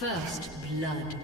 First blood.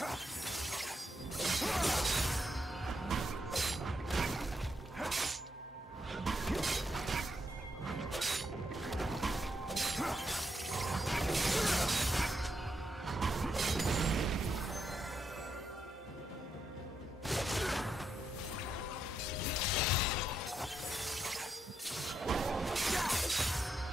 Ha!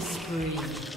Spree.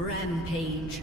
Rampage.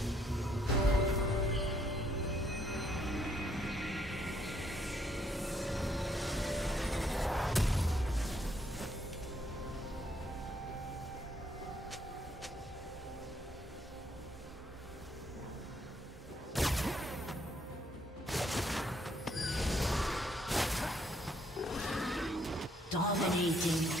Dominating.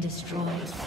Destroyed.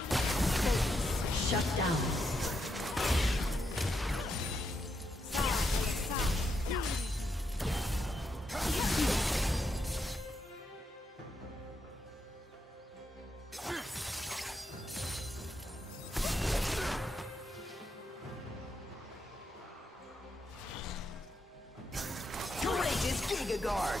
Godlike.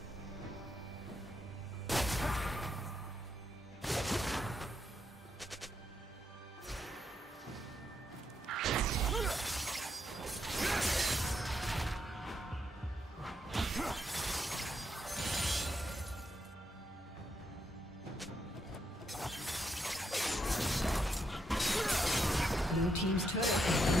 Team's turret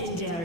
Legendary.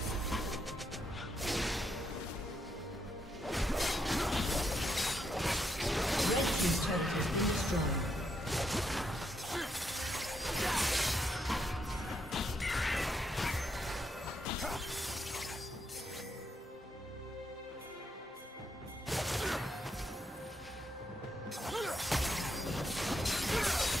Yeah.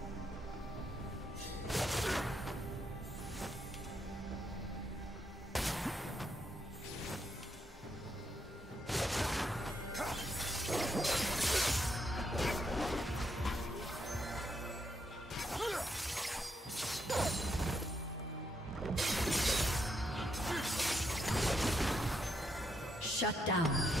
Shut down.